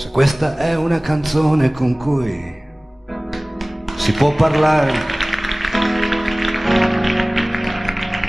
Se questa è una canzone con cui si può parlare,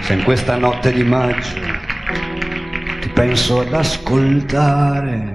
se in questa notte di maggio ti penso ad ascoltare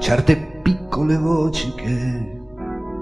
certe piccole voci che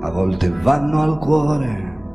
a volte vanno al cuore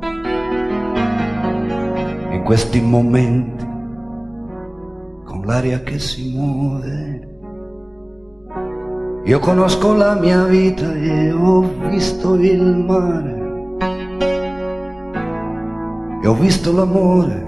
in questi momenti con l'aria che si muove io conosco la mia vita e ho visto il mare. E ho visto l'amore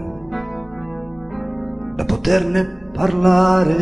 da poterne parlare.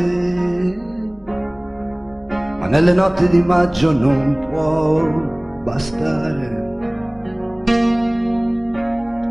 Ma nelle notti di maggio non può bastare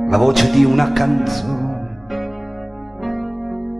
la voce di una canzone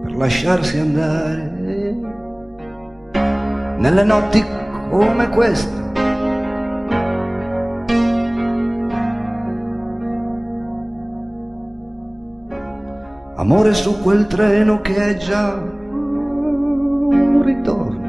per lasciarsi andare. Nelle notti come questa. Amore su quel treno che è già un ritorno.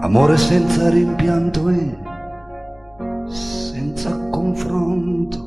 Amore senza rimpianto e senza confronto.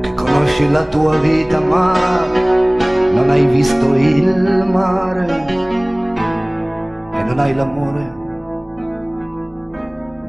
Che conosci la tua vita ma hai visto il mare e non hai l'amore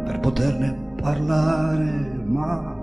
per poterne parlare, ma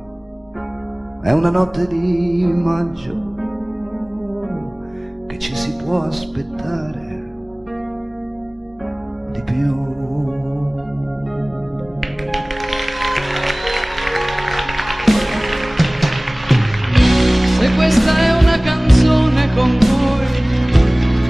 è una notte di maggio che ci si può aspettare di più.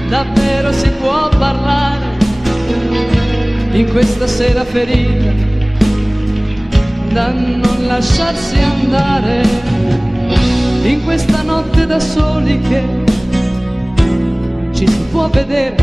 Davvero si può parlare in questa sera ferita da non lasciarsi andare? In questa notte da soli che ci si può vedere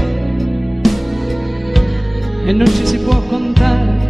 e non ci si può contare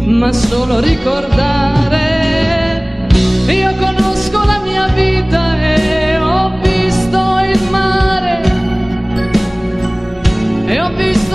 ma solo ricordare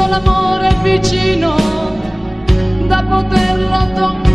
l'amore vicino da poterlo toccare,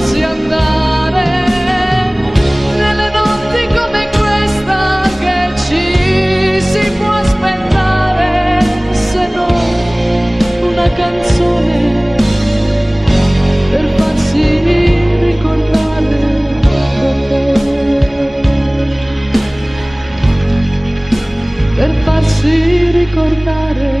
farsi ricordare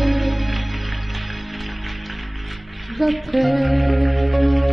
da te.